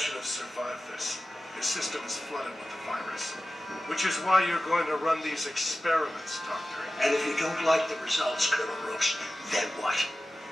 should have survived this. Your system is flooded with the virus. Which is why you're going to run these experiments, Doctor. And if you don't like the results, Colonel Brooks, then what?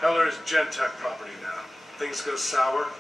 Heller is Gentek property now. Things go sour,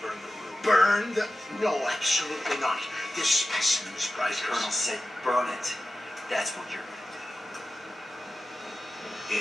burn the room. Burn the... No, absolutely not. This specimen is priceless. Colonel said burn it. That's what you're gonna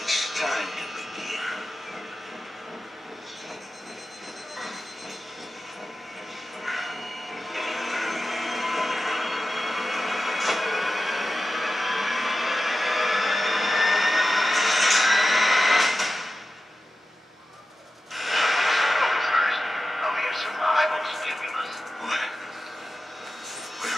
It's time to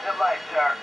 signs of life, sir.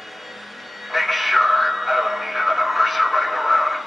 Make sure I don't need another Mercer running around.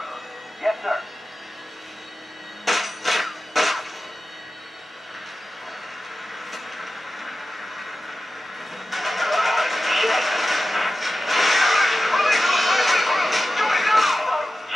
Yes, sir.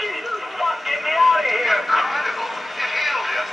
Jesus, fuck, get me out of here! Incredible. It healed him.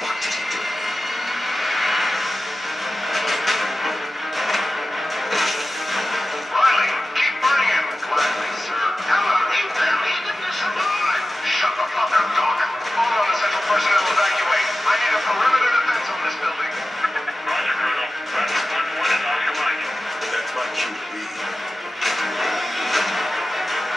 What did he do?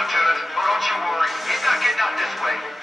Lieutenant. Don't you worry. He's not getting out this way.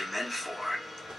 You're meant for.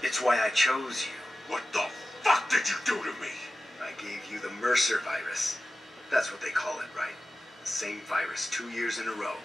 It's why I chose you. What the fuck did you do to me? I gave you the Mercer virus. That's what they call it, right? The same virus two years in a row.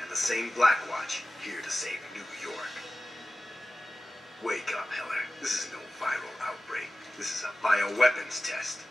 And the same Blackwatch here to save New York. Wake up, Heller. This is no viral outbreak. This is a bioweapons test.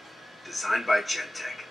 Designed by Gentek.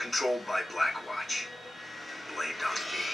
Controlled by Blackwatch. And blamed on me.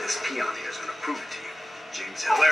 This peon here is gonna prove it to you. James Heller,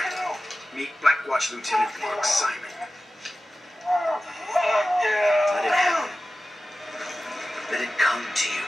meet Blackwatch Lieutenant Mark Simon. Let it happen. Let it come to you.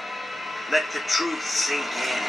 Let the truth sink in.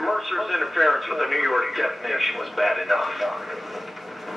Mercer's interference with the New York detonation was bad enough.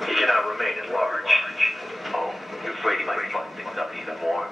He cannot remain at large. Oh, you're afraid he might fuck things up even more?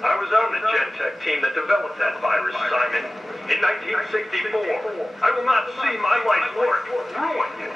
I was on the Gentek team that developed that virus, Simon, in 1964. I will not see my life's work ruined.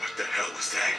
What the hell was that?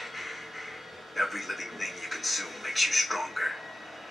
Every living thing you consume makes you stronger.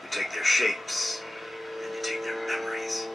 You take their shapes, and you take their memories.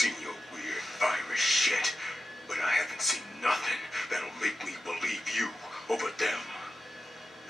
Seen your weird virus shit, but I haven't seen nothing that'll make me believe you over them.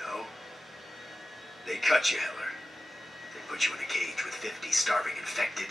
No? They cut you, Heller. They put you in a cage with 50 starving infected,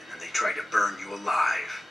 and then they tried to burn you alive.